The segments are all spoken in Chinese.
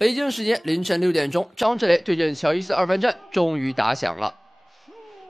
北京时间凌晨六点钟，张志磊对阵乔伊斯二番战终于打响了。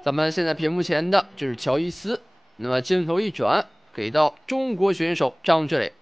咱们现在屏幕前的就是乔伊斯，那么镜头一转，给到中国选手张志磊。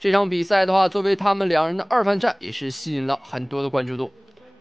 这场比赛的话，作为他们两人的二番战，也是吸引了很多的关注度。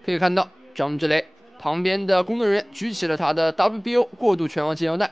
可以看到，张志磊旁边的工作人员举起了他的 WBO 过渡拳王金腰带，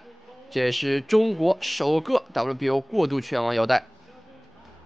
这也是中国首个 WBO 过渡拳王腰带，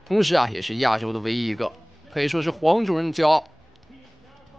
同时啊，也是亚洲的唯一一个，可以说是黄种人的骄傲。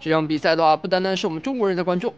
这场比赛的话，不单单是我们中国人在关注，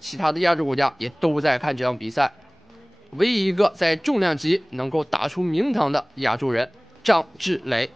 其他的亚洲国家也都在看这场比赛。唯一一个在重量级能够打出名堂的亚洲人，张志磊。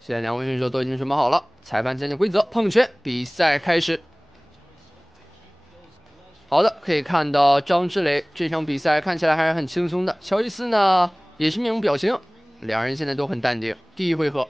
现在两位选手都已经准备好了，裁判讲解规则，碰拳，比赛开始。好的，可以看到张志磊这场比赛看起来还是很轻松的，乔伊斯呢也是面无表情，两人现在都很淡定。第一回合，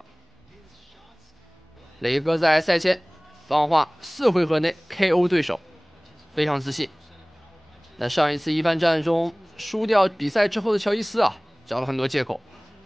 雷哥在赛前放话四回合内 KO 对手，非常自信。那上一次一番战中输掉比赛之后的乔伊斯啊，找了很多借口，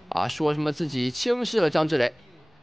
啊，说什么自己轻视了张志磊。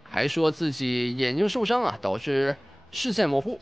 还说自己眼睛受伤啊，导致视线模糊，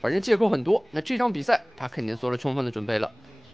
反正借口很多。那这场比赛他肯定做了充分的准备了，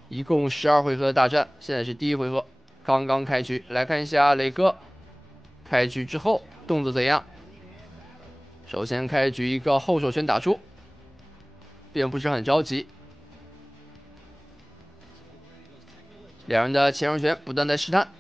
一共十二回合的大战，现在是第一回合，刚刚开局。来看一下磊哥开局之后动作怎样。首先开局一个后手拳打出，并不是很着急，两人的前手拳不断在试探。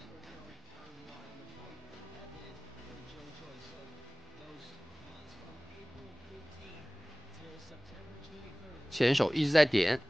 前手一直在点，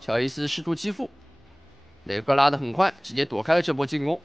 乔伊斯试图击负，雷哥拉的很快，直接躲开了这波进攻。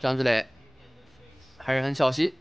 张志磊。还是很小心，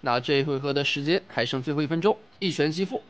那这一回合的时间还剩最后一分钟，一拳击负，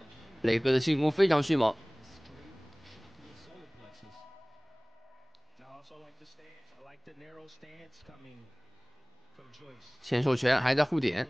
磊哥的进攻非常迅猛，前手拳还在互点。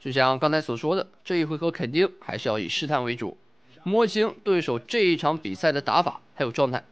就像刚才所说的，这一回合肯定还是要以试探为主，摸清对手这一场比赛的打法还有状态，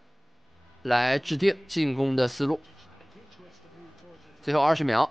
来制定进攻的思路。最后二十秒，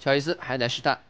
乔伊斯还在试探，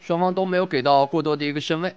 双方都没有给到过多的一个身位，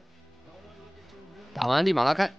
打完立马拉开，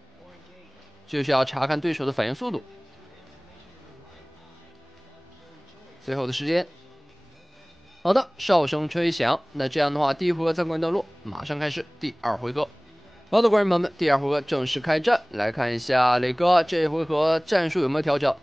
就是要查看对手的反应速度。最后的时间，好的，哨声吹响。那这样的话，第一回合暂告段落，马上开始第二回合。好的，观众朋友们，第二回合正式开战。来看一下磊哥这一回合战术有没有调整。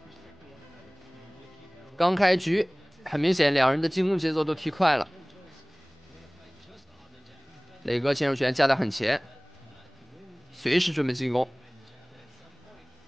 刚开局，很明显两人的进攻节奏都提快了。磊哥前手拳架得很前，随时准备进攻。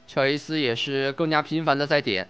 乔伊斯也是更加频繁的在点。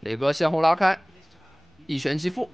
磊哥向后拉开，一拳击腹，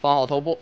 放好头部，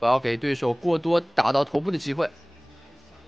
不要给对手过多打到头部的机会。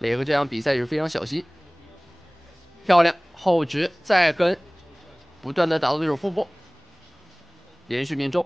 磊哥这样比赛也是非常小心，漂亮后直再跟，不断的打到对手腹部，连续命中。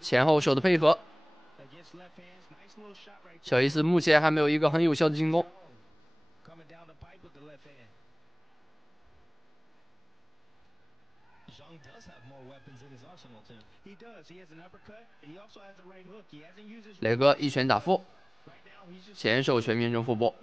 前后手的配合。小伊斯目前还没有一个很有效的进攻。雷哥一拳打腹，前手全面中腹部，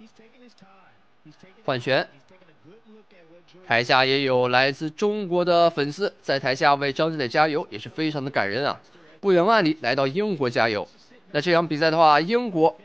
换拳。台下也有来自中国的粉丝在台下为张志磊加油，也是非常的感人啊！不远万里来到英国加油。那这场比赛的话，英国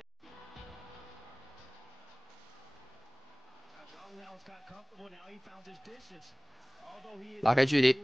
拉开距离，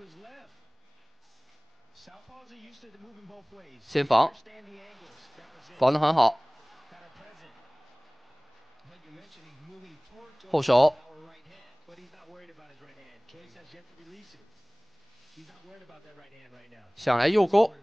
先防，防的很好，后手，想来右勾。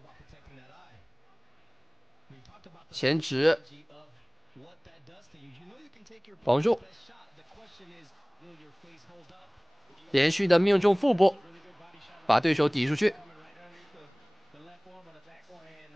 前直，防住，连续的命中腹部，把对手抵出去。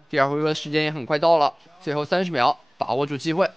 第二回合时间也很快到了，最后三十秒，把握住机会。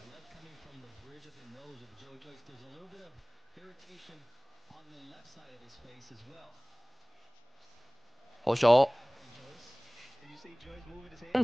好手，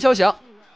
敲响，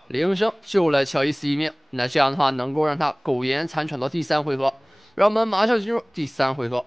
铃声救了乔伊斯一命。那这样的话，能够让他苟延残喘到第三回合。让我们马上进入第三回合。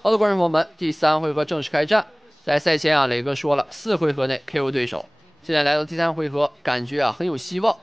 好的，观众朋友们，第三回合正式开战。在赛前啊，磊哥说了，四回合内 KO 对手。现在来到第三回合，感觉啊很有希望，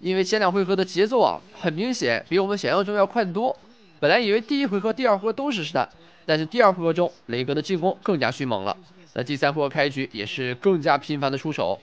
因为前两回合的节奏啊，很明显比我们想象中要快得多。本来以为第一回合、第二回合都是试探，但是第二回合中，磊哥的进攻更加迅猛了。那第三回合开局也是更加频繁的出手，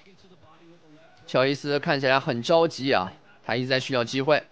乔伊斯看起来很着急啊，他一直在寻找机会。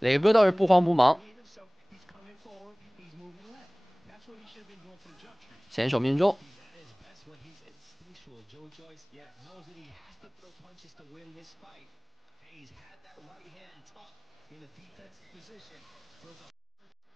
磊哥倒是不慌不忙，前手命中，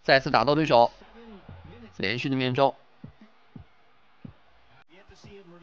再次打到对手，连续的命中。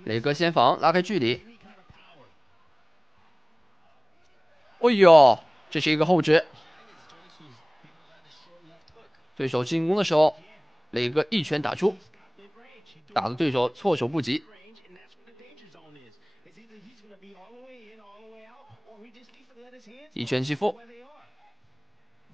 磊哥先防，拉开距离。哎呦，这是一个后直。对手进攻的时候，磊哥一拳打出，打的对手措手不及。一拳击腹。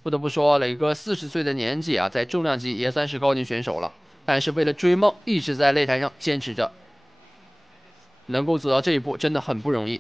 不得不说，磊哥四十岁的年纪啊，在重量级也算是高龄选手了，但是为了追梦，一直在擂台上坚持着。能够走到这一步真的很不容易。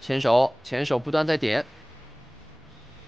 前手，前手不断在点，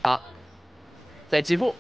啊，在击步，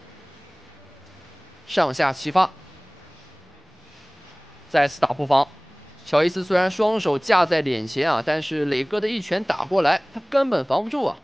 上下齐发，再次打破防。乔伊斯虽然双手架在脸前啊，但是磊哥的一拳打过来，他根本防不住啊。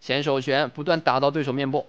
前手拳不断打到对手面部。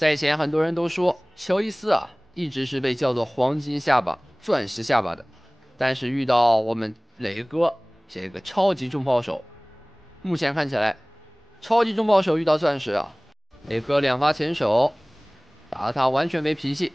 赛前很多人都说乔伊斯啊，一直是被叫做黄金下巴、钻石下巴的，但是遇到我们磊哥这个超级重炮手，目前看起来，超级重炮手遇到钻石啊，磊哥两发前手，打得他完全没脾气。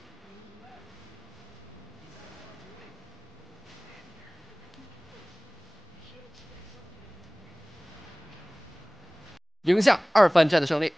赢下二番战的胜利。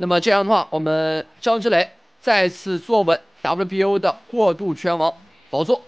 那么这样的话，我们张之磊再次坐稳 WBO 的过渡拳王宝座。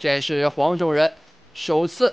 这也是黄种人首次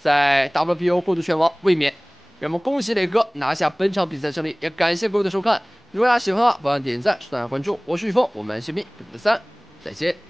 在 WBO 过渡拳王卫冕。让我们恭喜磊哥拿下本场比赛胜利，也感谢各位的收看。如果大家喜欢的话，不忘点赞、收藏、关注。我是玉峰，我们下面不见不散，再见。